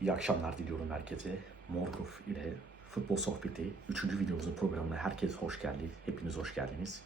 İyi akşamlar diliyorum herkese. Morgov ile Futbol Sohbeti 3. videomuzun programına herkes hoş geldi. Hepiniz hoş geldiniz.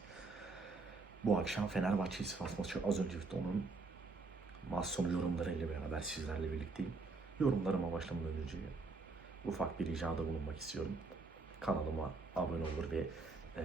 Bu akşam Fenerbahçe Sivas maçı az önce. Onun maç sonu yorumlarıyla beraber sizlerle birlikteyim. Yorumlarıma başlamadan önce ufak bir ricada bulunmak istiyorum. Kanalıma abone olur ve e,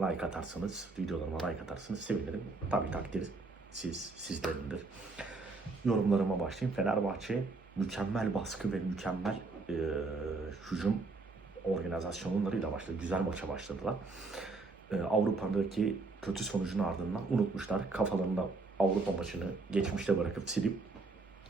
like atarsanız, videolarıma like atarsanız sevinirim. Tabii takdir siz, sizlerindir. Yorumlarıma başlayayım. Fenerbahçe mükemmel baskı ve mükemmel e, hücum organizasyonlarıyla başladı. Güzel maça başladılar. E, Avrupa'daki kötü sonucun ardından unutmuşlar. Kafalarında Avrupa maçını geçmişte bırakıp silip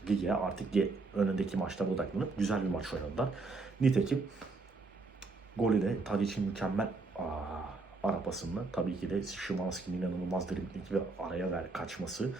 lige artık ge- önündeki maçlara odaklanıp güzel bir maç oynadılar. Nitekim golü de Tadic'in mükemmel aa, ara pasında tabii ki de Şimanski'nin inanılmaz dribbling ve araya ver kaçması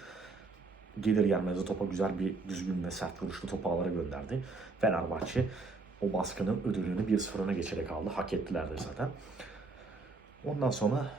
gelir gelmez topa güzel bir düzgün ve sert vuruşlu topu ağlara gönderdi. Fenerbahçe o baskının ödülünü 1-0 öne geçerek aldı. Hak ettiler de zaten. Ondan sonra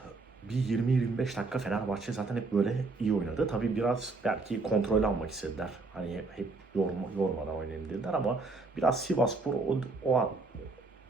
bir 20-25 dakika Fenerbahçe zaten hep böyle iyi oynadı. Tabii biraz belki kontrol almak istediler. Hani hep yorma, yormadan oynayın dediler ama biraz Sivaspor o, o an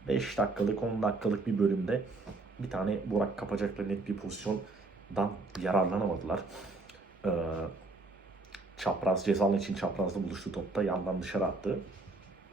5 dakikalık 10 dakikalık bir bölümde bir tane Burak kapacakları net bir pozisyondan yararlanamadılar. Ee, çapraz cezalı için çaprazda buluştu topta yandan dışarı attı.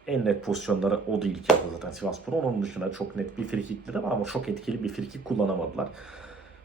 En net pozisyonları o değil ki zaten Sivasspor. Onun dışında çok net bir frikikleri var ama çok etkili bir frikik kullanamadılar.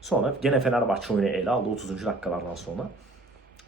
Sonra gene Fenerbahçe oyunu ele aldı 30. dakikalardan sonra.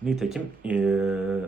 Nitekim eee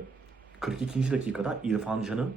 42. dakikada İrfan Can'ın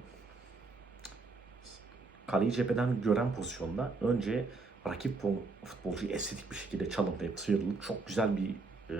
kaleyi cepheden gören pozisyonda önce rakip futbolcuyu estetik bir şekilde çalımlayıp sıyrılıp çok güzel bir eee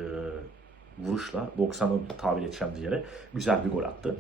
vuruşla 90'ı tabir edeceğim yere güzel bir gol attı.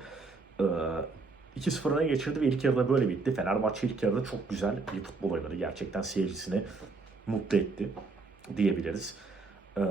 Ee, 2-0 öne geçirdi ve ilk yarıda böyle bitti. Fenerbahçe ilk yarıda çok güzel bir futbol oynadı. Gerçekten seyircisini mutlu etti diyebiliriz. Ee,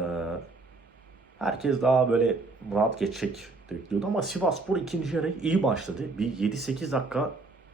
herkes daha böyle rahat geçecek bekliyordu ama Sivasspor ikinci yarı iyi başladı. Bir 7-8 dakika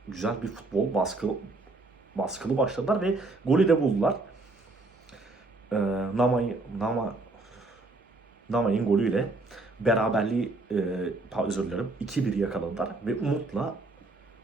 güzel bir futbol baskı baskılı başladılar ve golü de buldular. Ee, Nama, Nama Namay'ın golüyle beraberliği e, özür dilerim 2-1 yakaladılar ve umutla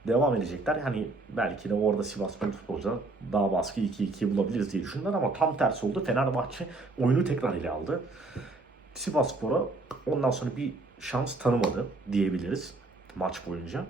devam edecekler. Hani belki de orada Sivasspor futbolcular daha baskı 2-2 bulabiliriz diye düşündüler ama tam tersi oldu. Fenerbahçe oyunu tekrar ele aldı. Sivasspor'a ondan sonra bir şans tanımadı diyebiliriz maç boyunca.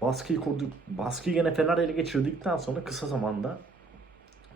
Baskıyı kurdu. Baskıyı gene Fener ele geçirdikten sonra kısa zamanda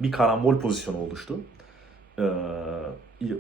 bir karambol pozisyonu oluştu. Ee,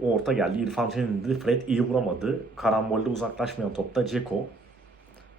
orta geldi. İrfan Can. Fred iyi vuramadı. Karambolde uzaklaşmayan topta Ceko.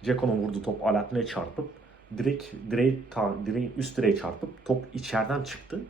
Ceko'nun vurduğu top Alaaddin'e çarpıp direkt direkt ta, direkt üst direğe çarpıp top içeriden çıktı.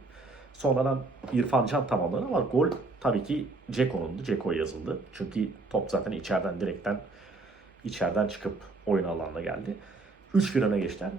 Sonradan İrfan Can tamamladı ama gol tabii ki Ceko'nundu. Ceko'ya yazıldı. Çünkü top zaten içeriden direkten içeriden çıkıp oyun alanına geldi. 3-1 öne geçtiler.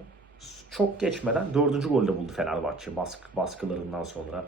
Çok geçmeden dördüncü golde buldu Fenerbahçe baskı, baskılarından sonra.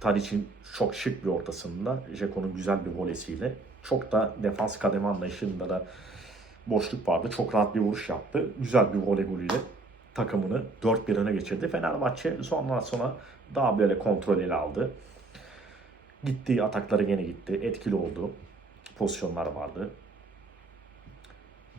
Tadic'in çok şık bir ortasında Jeko'nun güzel bir volesiyle çok da defans kademe anlayışında da boşluk vardı. Çok rahat bir vuruş yaptı. Güzel bir voley golüyle takımını 4-1 öne geçirdi. Fenerbahçe sondan sonra daha böyle kontrol ele aldı. Gitti atakları gene gitti. Etkili oldu. Pozisyonlar vardı.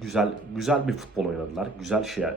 Güzel güzel bir futbol oynadılar. Güzel şey e,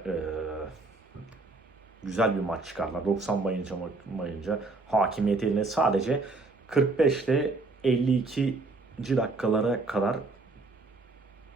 güzel bir maç çıkardılar. 90 bayınca bayınca hakimiyet eline sadece 45 ile 52. dakikalara kadar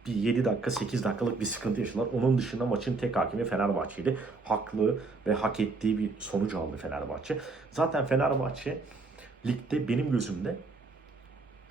bir 7 dakika 8 dakikalık bir sıkıntı yaşadılar. Onun dışında maçın tek hakimi Fenerbahçe'ydi. Haklı ve hak ettiği bir sonuç aldı Fenerbahçe. Zaten Fenerbahçe ligde benim gözümde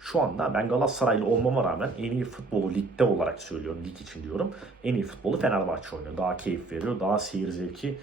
şu anda ben Galatasaraylı olmama rağmen en iyi futbolu ligde olarak söylüyorum. Lig için diyorum. En iyi futbolu Fenerbahçe oynuyor. Daha keyif veriyor. Daha seyir zevki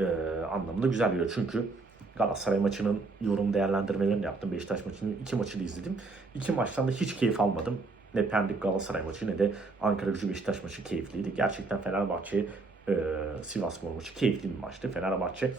e, anlamında güzel veriyor. Çünkü Galatasaray maçının yorum değerlendirmelerini yaptım. Beşiktaş maçının iki maçını izledim. İki maçtan da hiç keyif almadım. Ne Pendik Galatasaray maçı ne de Ankara Gücü Beşiktaş maçı keyifliydi. Gerçekten Fenerbahçe e, Sivas Spor maçı keyifli bir maçtı. Fenerbahçe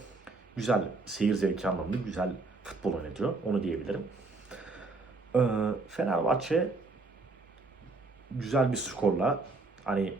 güzel seyir zevki anlamında güzel futbol oynatıyor. Onu diyebilirim. E, Fenerbahçe güzel bir skorla hani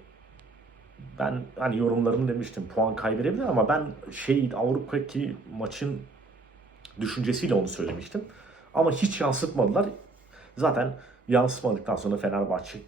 ben hani yorumlarını demiştim puan kaybedebilir ama ben şey Avrupa'daki maçın düşüncesiyle onu söylemiştim. Ama hiç yansıtmadılar. Zaten yansıtmadıktan sonra Fenerbahçe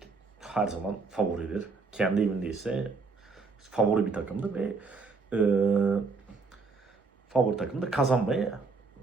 her zaman favoridir. Kendi evinde ise favori bir takımdı ve e, favori takımda kazanmayı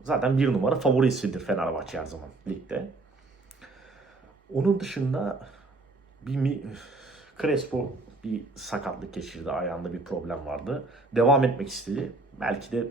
zaten bir numara favorisidir Fenerbahçe her zaman ligde. Onun dışında bir mi, Crespo bir sakatlık geçirdi. Ayağında bir problem vardı. Devam etmek istedi. Belki de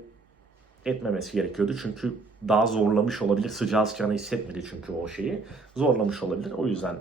etmemesi gerekiyordu. Çünkü daha zorlamış olabilir. Sıcağı sıcağına hissetmedi çünkü o şeyi. Zorlamış olabilir. O yüzden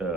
eee,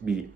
bir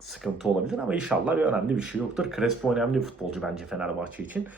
sıkıntı olabilir ama inşallah bir önemli bir şey yoktur. Crespo önemli bir futbolcu bence Fenerbahçe için.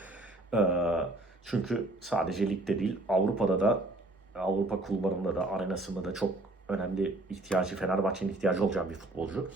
Eee, çünkü sadece ligde değil Avrupa'da da Avrupa kulvarında da arenasında da çok önemli ihtiyacı Fenerbahçe'nin ihtiyacı olacak bir futbolcu.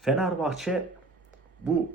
Fenerbahçe bu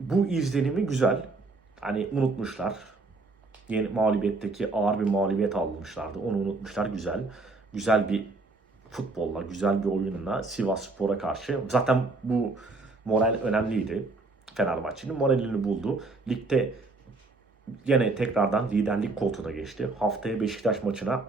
bu izlenimi güzel. Hani unutmuşlar. Yeni mağlubiyetteki ağır bir mağlubiyet almışlardı. Onu unutmuşlar. Güzel. Güzel bir futbolla, güzel bir oyunla Sivas Spor'a karşı. Zaten bu moral önemliydi. Fenerbahçe'nin moralini buldu. Ligde gene tekrardan liderlik koltuğuna geçti. Haftaya Beşiktaş maçına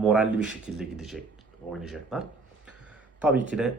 moralli bir şekilde gidecek, oynayacaklar. Tabii ki de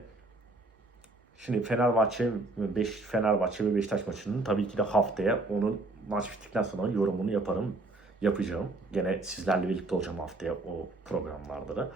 Şimdi Fenerbahçe, Beş, Fenerbahçe ve Beşiktaş maçının tabii ki de haftaya onun maç bittikten sonra yorumunu yaparım, yapacağım. Gene sizlerle birlikte olacağım haftaya o programlarda da.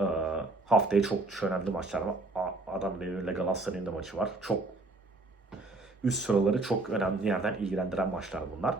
Ee, haftaya çok önemli maçlar var. Adam ile Galatasaray'ın da maçı var. Çok üst sıraları çok önemli yerden ilgilendiren maçlar bunlar.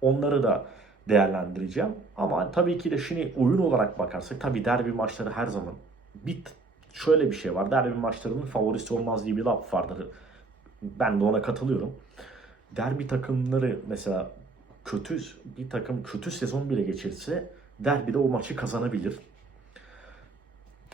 Onları da değerlendireceğim. Ama tabii ki de şimdi oyun olarak bakarsak tabii derbi maçları her zaman bir şöyle bir şey var. Derbi maçlarının favorisi olmaz diye bir laf vardır. Ben de ona katılıyorum. Derbi takımları mesela kötü bir takım kötü sezon bile geçirse derbide o maçı kazanabilir.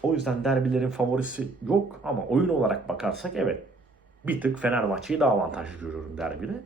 O yüzden derbilerin favorisi yok ama oyun olarak bakarsak evet bir tık Fenerbahçe'yi daha avantajlı görüyorum derbide.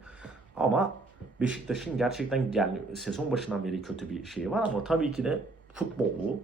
Ama Beşiktaş'ın gerçekten yani sezon başından beri kötü bir şeyi var ama tabii ki de futbol bu.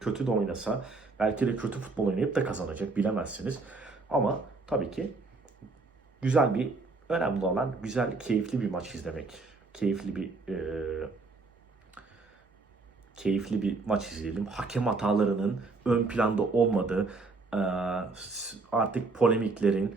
Kötü de oynasa belki de kötü futbol oynayıp da kazanacak bilemezsiniz. Ama tabii ki güzel bir önemli olan güzel keyifli bir maç izlemek. Keyifli bir e, keyifli bir maç izleyelim. Hakem hatalarının ön planda olmadığı, e, artık polemiklerin,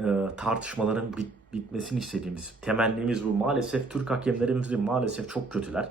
e, tartışmaların bit- bitmesini istediğimiz temennimiz bu. Maalesef Türk hakemlerimiz de maalesef çok kötüler.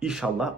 İnşallah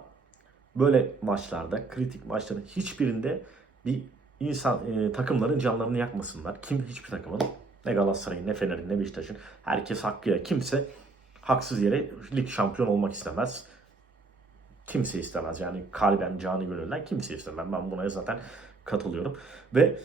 böyle maçlarda, kritik maçların hiçbirinde bir insan e, takımların canlarını yakmasınlar. Kim hiçbir takımın ne Galatasaray'ın ne Fener'in ne Beşiktaş'ın herkes hakkıyla kimse haksız yere lig şampiyon olmak istemez. Kimse istemez yani kalben canı gönülden kimse istemez. Ben buna zaten katılıyorum. Ve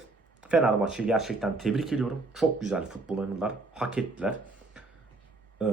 Fenerbahçe'yi gerçekten tebrik ediyorum. Çok güzel futbol oynadılar. Hak ettiler. Ee,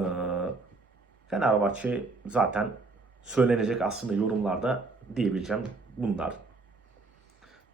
Fenerbahçe zaten söylenecek aslında yorumlarda diyebileceğim bunlar.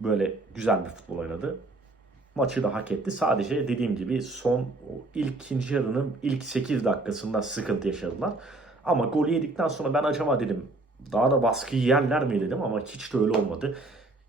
Böyle güzel bir futbol oynadı. Maçı da hak etti. Sadece dediğim gibi son ilk ikinci yarının ilk 8 dakikasında sıkıntı yaşadılar. Ama golü yedikten sonra ben acaba dedim daha da baskıyı yerler mi dedim ama hiç de öyle olmadı.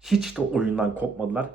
Hiç de oyundan kopmadılar.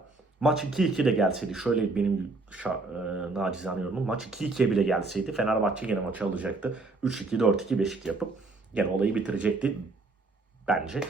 Maç 2-2 de gelseydi şöyle benim şa- e, nacizane yorumum. Maç 2-2'ye bile gelseydi Fenerbahçe gene maçı alacaktı. 3-2, 4-2, 5-2 yapıp gene olayı bitirecekti bence.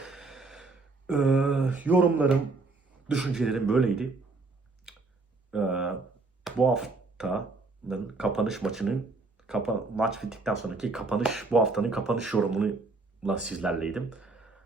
Ee, yorumlarım, düşüncelerim böyleydi. Ee, bu haftanın kapanış maçının kapa, maç bittikten sonraki kapanış bu haftanın kapanış yorumunuyla sizlerleydim.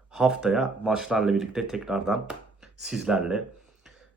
Haftaya maçlarla birlikte tekrardan sizlerle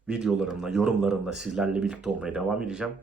videolarımla, yorumlarımla sizlerle birlikte olmaya devam edeceğim.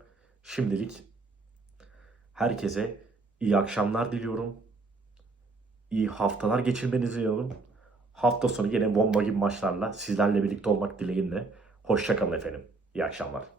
Şimdilik herkese iyi akşamlar diliyorum. İyi haftalar geçirmenizi diliyorum. Hafta sonu yine bomba gibi maçlarla sizlerle birlikte olmak dileğiyle. Hoşçakalın efendim. İyi akşamlar.